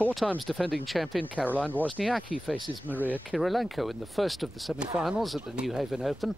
Four times defending champion Caroline Wozniacki faces Maria Kirilenko in the first of the semi-finals at the New Haven Open.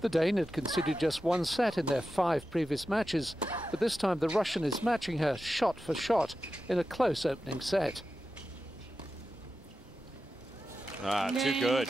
The Dane had conceded just one set in their five previous matches, but this time the Russian is matching her shot for shot in a close opening set. Ah, too good.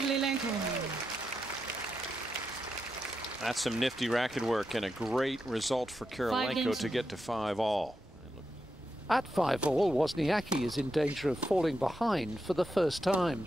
That's some nifty racket work and a great result for Kirilenko to get to five all. At five all, Wozniacki is in danger of falling behind for the first time.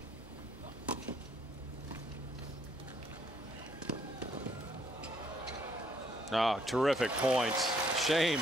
Oh, terrific points. Shame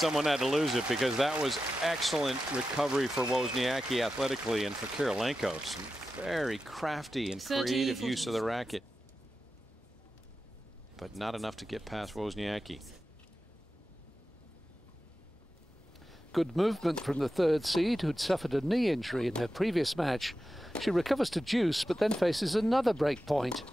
someone had to lose it because that was excellent recovery for Wozniacki athletically and for Kirilenko. Some very crafty and creative use of the racket. But not enough to get past Wozniacki. Good movement from the third seed, who'd suffered a knee injury in her previous match. She recovers to deuce, but then faces another break point.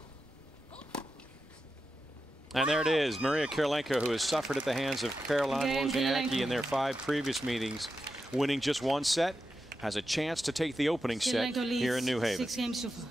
And there it is, Maria Kirilenko, who has suffered at the hands of Caroline Wozniacki in their five previous meetings, winning just one set, has a chance to take the opening set here in New Haven. Six games to five.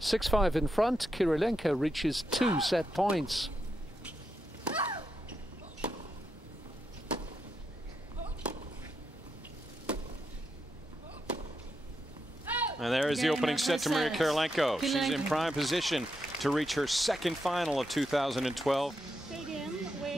6-5 in front, Kirilenko reaches two set points. And there is the opening set to Maria Kirilenko. She's in prime position to reach her second final of 2012.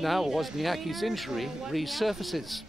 Now Wozniacki's injury resurfaces.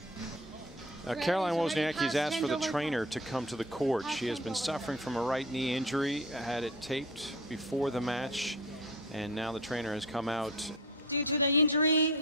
Now, Caroline Wozniacki has asked for the trainer to come to the court. She has been suffering from a right knee injury, had it taped before the match, and now the trainer has come out. Due to the injury,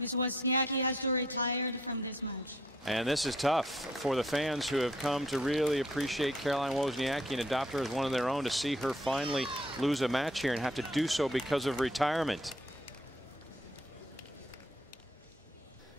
Ms. Wozniacki has to retire from this match. And this is tough for the fans who have come to really appreciate Caroline Wozniacki and adopt her as one of their own to see her finally lose a match here and have to do so because of retirement.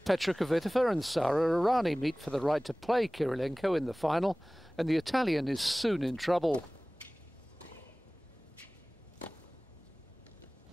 Petra Kvitova and Sara Errani meet for the right to play Kirilenko in the final, and the Italian is soon in trouble.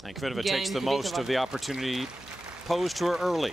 And Kvitova takes the most of the opportunity posed to her early.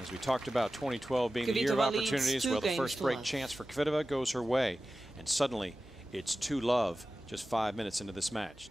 As we talked about 2012 being the year of opportunities, well, the first break chance for Kvitova goes her way. And suddenly, it's 2-love just five minutes into this match.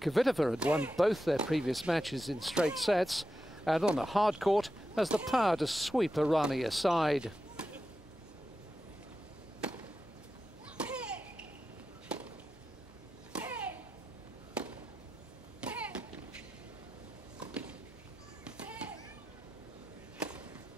Kvitova had won both their previous matches in straight sets, and on the hard court has the power to sweep Errani aside.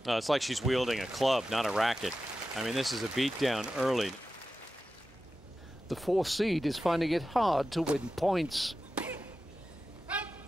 No, it's like she's wielding a club, not a racket. I mean, this is a beatdown early. The fourth seed is finding it hard to win points.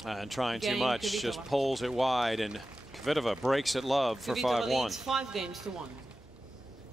And trying too much, just pulls it wide, and Kvitova breaks it love for 5-1. Five games to one.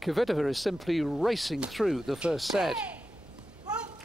Kvitova is simply racing through the first set.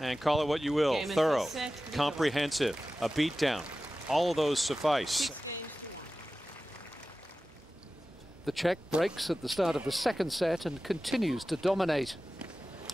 And call it what you will, Game thorough, comprehensive, a beatdown. All of those suffice. The Czech breaks at the start of the second set and continues to dominate.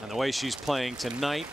And the way she's playing tonight,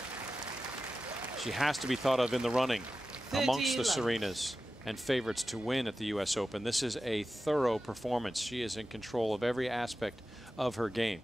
she has to be thought of in the running amongst the Serenas and favorites to win at the U.S. Open. This is a thorough performance. She is in control of every aspect of her game.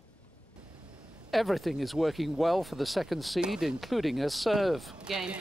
Everything is working well for the second seed, including her serve. Game,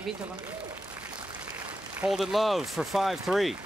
Hold it love for 5-3.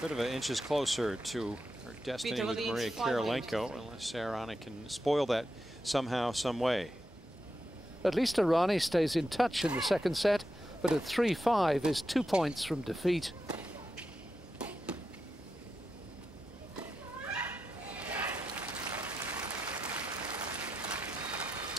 Kvitova inches closer to her destiny with Maria Kirilenko, unless Sara can spoil that somehow, some way. At least Errani stays in touch in the second set, but at 3-5 is two points from defeat.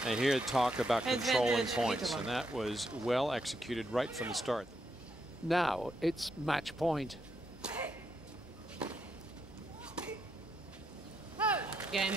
And here talk about controlling points, and that was well executed right from the start. Now it's match point.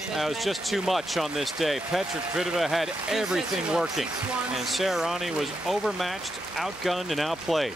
That was just too much on this day. Petra Kvitova had everything working, and Sara was overmatched, outgunned, and outplayed.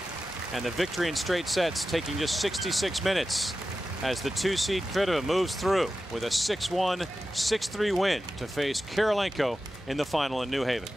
And the victory in straight sets taking just 66 minutes as the two-seed Kvitova moves through with a 6-1, 6-3 win to face Kirilenko in the final in New Haven.